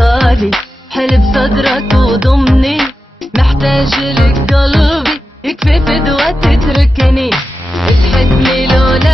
غالي. حل بصدرك وضمني. محتاج لك قلبي. يكفي فدوة تتركني. تحبني لولا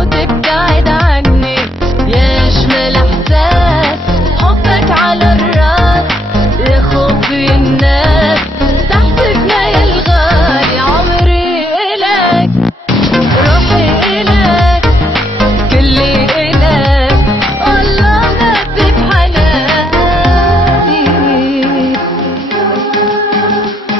يوم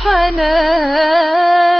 في بحناني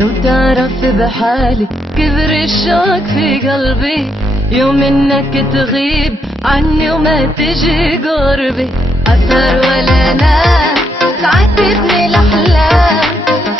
لو تعرف بحالي كبر الشوق في قلبي يوم إنك تغيب عني وما تجي قربي. أثر ولا نام ساعات تبني الاحلام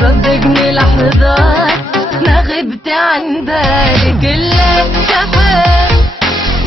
صدقني لحظات ما غبت عن بالي. كلك سحاب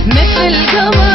مثل قمر